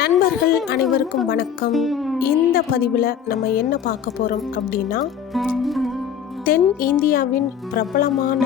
நண்பர்கள் அனைவருக்கும் வணக்கம். இந்த பதிவில் நம்ம என்ன பார்க்க போகிறோம் அப்படின்னா தென் இந்தியாவின் பிரபலமான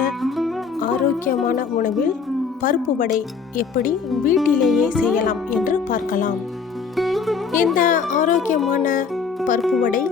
ஆரோக்கியமான உணவில் பருப்பு வடை எப்படி வீட்டிலேயே செய்யலாம் என்று பார்க்கலாம். இந்த ஆரோக்கியமான பருப்பு வடை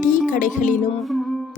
டீ கடைகளிலும்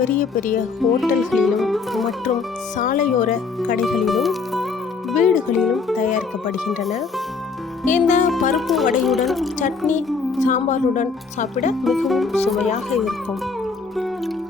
பெரிய பெரிய ஹோட்டல்களிலும் மற்றும் சாலையோர கடைகளிலும் வீடுகளிலும் தயாரிக்கப்படுகின்றன. இந்த பருப்பு வடையுடன் சட்னி சாம்பாருடன் சாப்பிட மிகவும் சுவையாக இருக்கும்.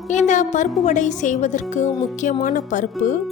இந்த பருப்பு வடை செய்வதற்கு முக்கியமான பருப்பு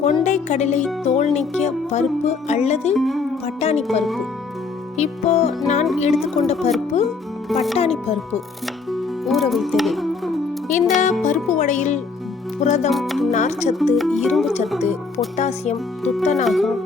கொண்டை கடலை தோல் நீக்கிய பருப்பு அல்லது பட்டாணி பருப்பு. இப்போ நான் எடுத்துக்கொண்ட பருப்பு பட்டாணி பருப்பு. ஊற வைத்தது. இந்த பருப்பு வடையில் புரதம் நார்ச்சத்து இரும்புச்சத்து பொட்டாசியம் துத்தநாகம்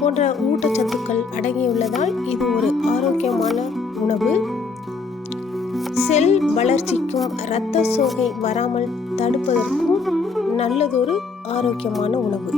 போன்ற ஊட்டச்சத்துக்கள் அடங்கியுள்ளதால் இது ஒரு ஆரோக்கியமான உணவு. செல் வளர்ச்சிக்கும் இரத்த சோகை வராமல் தடுப்பதற்கும் நல்லதொரு ஆரோக்கியமான உணவு.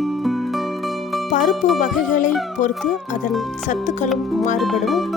பருப்பு வகைகளை பொறுத்து அதன் சத்துக்களும் மாறுபடும்.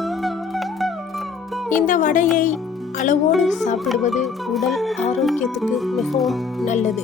இந்த வடையை அளவோடு சாப்பிடுவது உடல் ஆரோக்கியத்துக்கு மிகவும் நல்லது.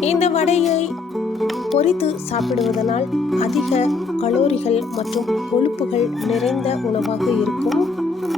இந்த வடையை பொரித்து சாப்பிடுவதனால் அதிக கலோரிகள் மற்றும் கொழுப்புகள் நிறைந்த உணவாக இருக்கும்.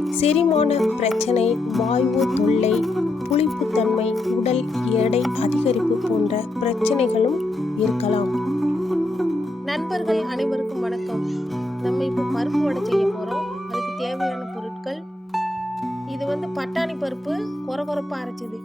செரிமான பிரச்சனை வாய்வு தொல்லை புளிப்புத்தன்மை உடல் எடை அதிகரிப்பு போன்ற பிரச்சனைகளும் இருக்கலாம். நண்பர்கள் அனைவருக்கும் வணக்கம். நம்ம இப்போ பருப்பு வடை செய்ய போகிறோம் அதுக்கு தேவையான பொருட்கள். இது வந்து பட்டாணி பருப்பு கொர அரைச்சிது அரைச்சது.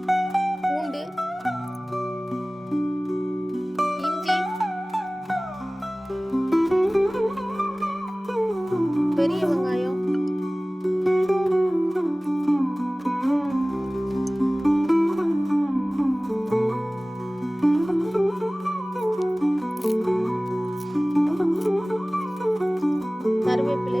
கருவேப்பிலை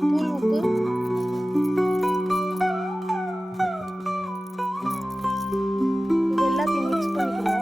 தூள் உப்பு இது எல்லாத்தையும் மிக்ஸ் பண்ணிக்கணும்.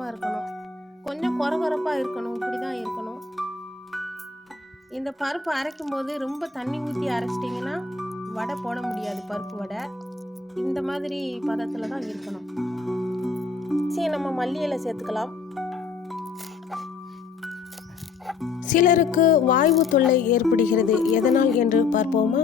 பதமாக இருக்கணும். கொஞ்சம் குறகுறப்பாக இருக்கணும். இப்படி தான் இருக்கணும். இந்த பருப்பு அரைக்கும் போது ரொம்ப தண்ணி ஊற்றி அரைச்சிட்டிங்கன்னா வடை போட முடியாது. பருப்பு வடை. இந்த மாதிரி பதத்தில் தான் இருக்கணும். சரி நம்ம மல்லி இலை சேர்த்துக்கலாம். சிலருக்கு வாய்வு தொல்லை ஏற்படுகிறது. எதனால் என்று பார்ப்போமா?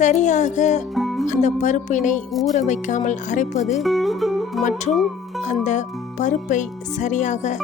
சரியாக அந்த பருப்பினை ஊற வைக்காமல் அரைப்பது மற்றும் அந்த பருப்பை சரியாக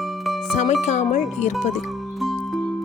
சமைக்காமல் இருப்பது.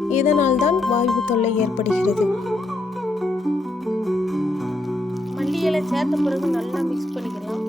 இதனால் தான் வாய்வு தொல்லை ஏற்படுகிறது. மல்லியலை சேர்த்த பிறகு நல்லா மிக்ஸ் பண்ணிக்கலாம்.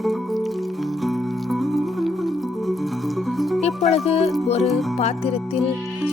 இப்பொழுது ஒரு பாத்திரத்தில்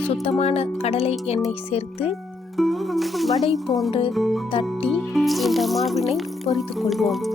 சுத்தமான கடலை எண்ணெய் சேர்த்து வடை போன்று தட்டி இந்த மாவினை பொரித்துக் கொள்வோம்.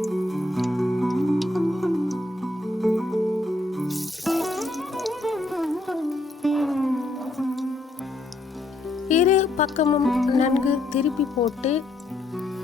பக்கமும் நன்கு திருப்பி போட்டு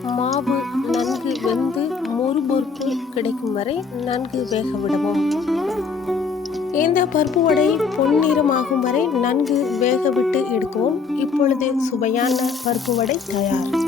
மாவு நன்கு வெந்து மொறுபொறுப்பு கிடைக்கும் வரை நன்கு வேக விடவும். இந்த பருப்பு வடை பொன்னிறமாகும் வரை நன்கு வேக விட்டு எடுக்கவும். இப்பொழுது சுவையான பருப்பு வடை தயார்.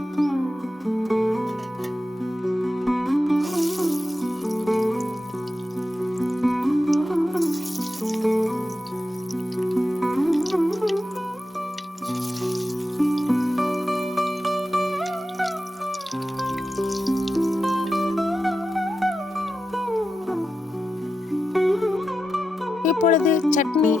இப்பொழுது சட்னி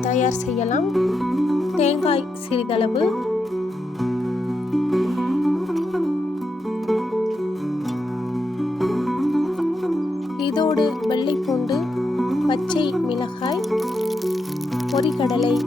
தயார் செய்யலாம். தேங்காய் சிறிதளவு. இதோடு வெள்ளைப்பூண்டு பச்சை மிளகாய் பொரிகடலை.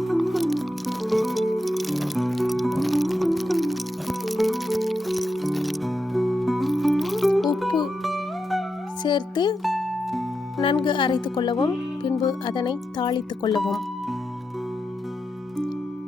உப்பு சேர்த்து நன்கு அரைத்து கொள்ளவும். பின்பு அதனை தாளித்து கொள்ளவும்.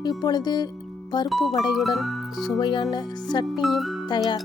இப்பொழுது பருப்பு வடையுடன் சுவையான சட்னியும் தயார்.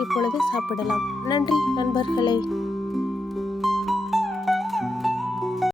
இப்பொழுது சாப்பிடலாம். நன்றி நண்பர்களே.